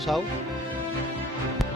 সাউ।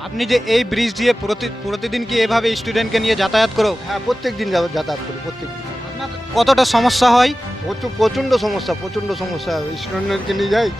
আপনি যে এই ব্রিজ দিয়ে প্রতি- প্রতিদিন কি এভাবে স্টুডেন্টকে নিয়ে যাতায়াত করো? হ্যাঁ প্রত্যেক দিন যাতায়াত করি প্রত্যেক দিন আপনার কতটা সমস্যা হয়? প্রচুর প্রচণ্ড সমস্যা প্রচণ্ড সমস্যা। স্টুডেন্টকে নিয়ে যাই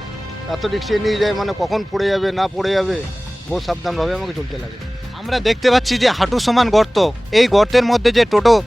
এত রিক্সে নিয়ে যায় মানে কখন পড়ে যাবে না পড়ে যাবে বহু সাবধানভাবে আমাকে চলতে লাগে। আমরা দেখতে পাচ্ছি যে হাঁটু সমান গর্ত। এই গর্তের মধ্যে যে টোটো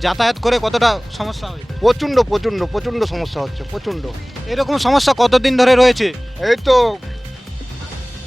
যাতায়াত করে কতটা সমস্যা হয়? প্রচণ্ড প্রচণ্ড প্রচণ্ড সমস্যা হচ্ছে প্রচণ্ড। এরকম সমস্যা কতদিন ধরে রয়েছে? এই তো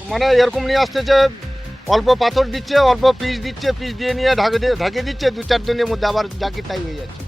মানে এরকম নিয়ে আসতেছে অল্প পাথর দিচ্ছে অল্প পিস দিচ্ছে পিস দিয়ে নিয়ে ঢাকে দিয়ে ঢাকে দিচ্ছে দু চার দিনের মধ্যে আবার যাকে তাই হয়ে যাচ্ছে।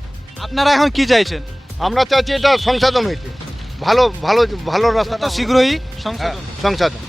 আপনারা এখন কি চাইছেন? আমরা চাইছি এটা সংশোধন হইতে। ভালো ভালো ভালো রাস্তা রাস্তাটা শীঘ্রই হ্যাঁ, সংশোধন। সংশোধন।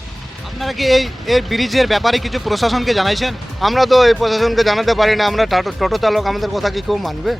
আপনারা কি এই এর ব্রিজের ব্যাপারে কিছু প্রশাসনকে জানাইছেন? আমরা তো এই প্রশাসনকে জানাতে পারি না আমরা টোটো টোটো চালক আমাদের কথা কি কেউ মানবে?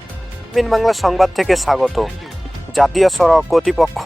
গ্রামীণ বাংলা সংবাদ থেকে স্বাগত। জাতীয় সড়ক কর্তৃপক্ষ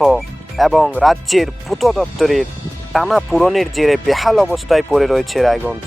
এবং রাজ্যের পূত দপ্তরের টানা পূরণের জেরে বেহাল অবস্থায় পড়ে রয়েছে রায়গঞ্জ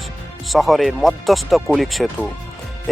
শহরের মধ্যস্থ কুলিক সেতু।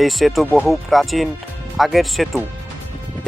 এই সেতু বহু প্রাচীন আগের সেতু।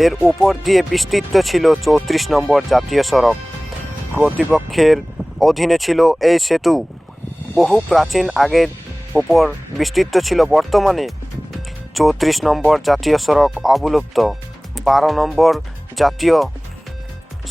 এর উপর দিয়ে বিস্তৃত ছিল চৌত্রিশ নম্বর জাতীয় সড়ক। কর্তৃপক্ষের অধীনে ছিল এই সেতু। বহু প্রাচীন আগের উপর বিস্তৃত ছিল বর্তমানে চৌত্রিশ নম্বর জাতীয় সড়ক অবলুপ্ত। বারো নম্বর জাতীয়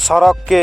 সড়ককে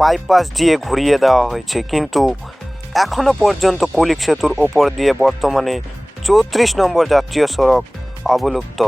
বাইপাস দিয়ে ঘুরিয়ে দেওয়া হয়েছে। কিন্তু এখনও পর্যন্ত কলিক সেতুর ওপর দিয়ে বর্তমানে চৌত্রিশ নম্বর জাতীয় সড়ক অবলুপ্ত।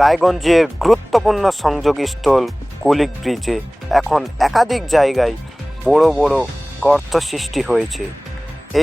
রায়গঞ্জের গুরুত্বপূর্ণ সংযোগস্থল কুলিক ব্রিজে এখন একাধিক জায়গায় বড় বড় গর্ত সৃষ্টি হয়েছে।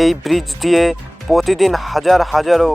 এই ব্রিজ দিয়ে প্রতিদিন হাজার হাজারো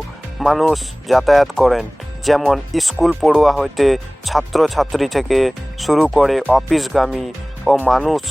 মানুষ যাতায়াত করেন। যেমন স্কুল পড়ুয়া হইতে ছাত্রছাত্রী থেকে শুরু করে অফিসগামী ও মানুষ,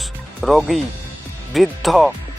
রোগী, বৃদ্ধ,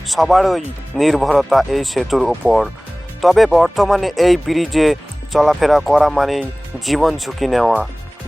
সবারই নির্ভরতা এই সেতুর ওপর তবে বর্তমানে এই ব্রিজে চলাফেরা করা মানেই জীবন ঝুঁকি নেওয়া।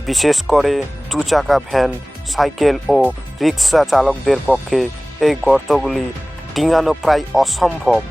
বিশেষ করে দু চাকা ভ্যান, সাইকেল ও রিক্সা চালকদের পক্ষে এই গর্তগুলি ডিঙানো প্রায় অসম্ভব।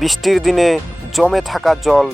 বৃষ্টির দিনে জমে থাকা জল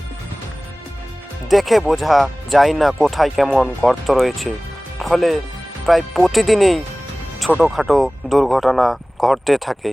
দেখে বোঝা যায় না কোথায় কেমন গর্ত রয়েছে। ফলে প্রায় প্রতিদিনই ছোটোখাটো দুর্ঘটনা ঘটতে থাকে।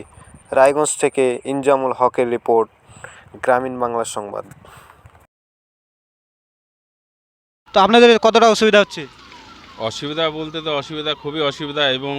রায়গঞ্জ থেকে ইনজামুল হকের রিপোর্ট গ্রামীণ বাংলা সংবাদ। তো আপনাদের কতটা অসুবিধা হচ্ছে? অসুবিধা বলতে তো অসুবিধা খুবই অসুবিধা এবং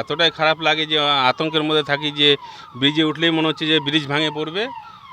এতটাই খারাপ লাগে যে আতঙ্কের মধ্যে থাকি যে ব্রিজে উঠলেই মনে হচ্ছে যে ব্রিজ ভাঙে পড়বে।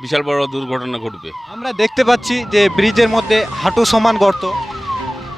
বিশাল বড় দুর্ঘটনা ঘটবে। আমরা দেখতে পাচ্ছি যে ব্রিজের মধ্যে হাঁটু সমান গর্ত।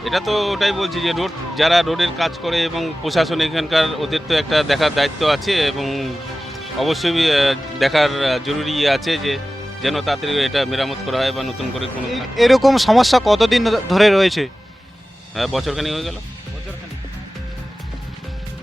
এটা তো ওটাই বলছি যে রোড যারা রোডের কাজ করে এবং প্রশাসন এখানকার ওদের তো একটা দেখার দায়িত্ব আছে এবং অবশ্যই দেখার জরুরি আছে যে যেন তাড়াতাড়ি এটা মেরামত করা হয় বা নতুন করে কোনো এরকম সমস্যা কতদিন ধরে রয়েছে? হ্যাঁ বছরখানি হয়ে গেল।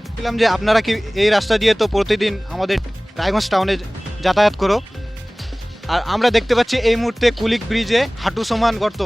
বলছিলাম যে আপনারা কি এই রাস্তা দিয়ে তো প্রতিদিন আমাদের রায়গঞ্জ টাউনে যাতায়াত করো? আর আমরা দেখতে পাচ্ছি এই মুহূর্তে কুলিক ব্রিজে হাঁটু সমান গর্ত।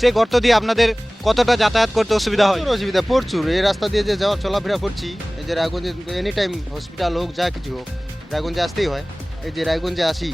সেই গর্ত দিয়ে আপনাদের কতটা যাতায়াত করতে অসুবিধা হয়? অসুবিধা প্রচুর। এই রাস্তা দিয়ে যে যাওয়া চলাফেরা করছি এই যে রায়গঞ্জে এনি টাইম হসপিটাল হোক যা কিছু হোক রায়গঞ্জে আসতেই হয়। এই যে রায়গঞ্জে আসি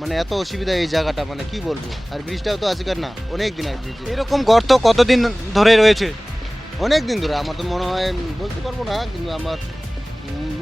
মানে এত অসুবিধা এই জায়গাটা মানে কি বলব? আর ব্রিজটাও তো আজকের না অনেক দিন আর ব্রিজে। এরকম গর্ত কতদিন ধরে রয়েছে? অনেক দিন ধরে আমার তো মনে হয় বলতে পারব না কিন্তু আমার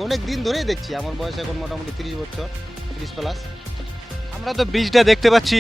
অনেক দিন ধরেই দেখছি। আমার বয়স এখন মোটামুটি তিরিশ বছর তিরিশ প্লাস আমরা তো ব্রিজটা দেখতে পাচ্ছি।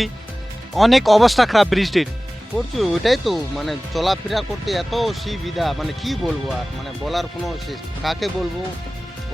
অনেক অবস্থা খারাপ ব্রিজটির। প্রচুর ওইটাই তো মানে চলাফেরা করতে এত অসুবিধা মানে কি বলব আর মানে বলার কোনো শেষ কাকে বলব?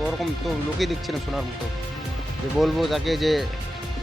ওরকম তো লোকে দেখছে না শোনার মতো। যে বলব তাকে যে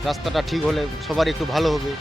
রাস্তাটা ঠিক হলে সবার একটু ভালো হবে।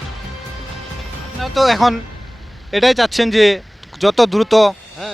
আপনারা তো এখন এটাই চাচ্ছেন যে যত দ্রুত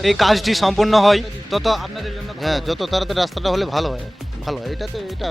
এই কাজটি সম্পূর্ণ হয় তত আপনাদের জন্য হ্যাঁ। যত তাড়াতাড়ি রাস্তাটা হলে ভালো হয় ভালো হয়। এটা তো এটা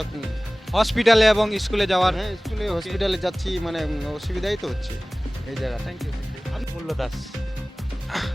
হসপিটালে এবং স্কুলে যাওয়ার হ্যাঁ স্কুলে হসপিটালে যাচ্ছি মানে অসুবিধাই তো হচ্ছে। এই জায়গাটা। থ্যাংক ইউ মূল্য দাস।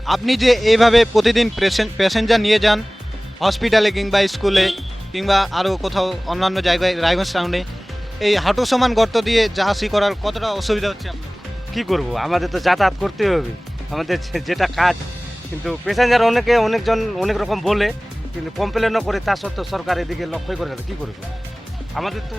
আপনি যে এইভাবে প্রতিদিন প্যাসেঞ্জার নিয়ে যান হসপিটালে কিংবা স্কুলে কিংবা আরও কোথাও অন্যান্য জায়গায় রায়গঞ্জ টাউনে এই হাঁটু সমান গর্ত দিয়ে জাহাজি করার কতটা অসুবিধা হচ্ছে আপনার? কি করব? আমাদের তো যাতায়াত করতে হবে। আমাদের যে- যেটা কাজ কিন্তু প্যাসেঞ্জার অনেকে অনেকজন অনেক রকম বলে কিন্তু কমপ্লেনও করে তা সত্ত্বেও সরকার এদিকে লক্ষ্যই করে না। কী করবে? আমাদের তো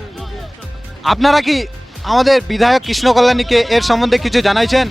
আপনারা কি আমাদের বিধায়ক কৃষ্ণ কল্যাণীকে এর সম্বন্ধে কিছু জানাইছেন?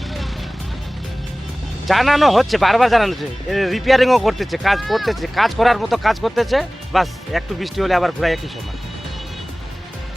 জানানো হচ্ছে বারবার জানানো হচ্ছে। রিপেয়ারিংও করতেছে কাজ করতেছে কাজ করার মতো কাজ করতেছে বাস একটু বৃষ্টি হলে আবার ঘুরাই একই সময়।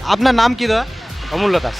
আপনার নাম কি দাদা? অমূল্য দাস।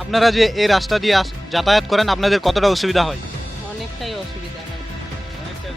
আপনারা যে এই রাস্তা দিয়ে আস- যাতায়াত করেন আপনাদের কতটা অসুবিধা হয়। অনেকটাই অসুবিধা হয়।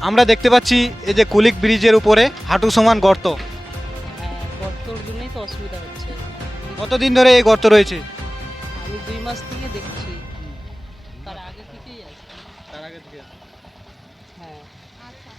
আমরা দেখতে পাচ্ছি এই যে কুলিক ব্রিজের উপরে হাঁটু সমান গর্ত। তো অসুবিধা হচ্ছে। কতদিন ধরে এই গর্ত রয়েছে? আমি দুই মাস থেকে দেখছি। তার আগে থেকেই আছে? হ্যাঁ।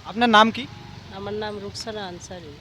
আপনার নাম কি? আমার নাম রুকসানা আনসারি।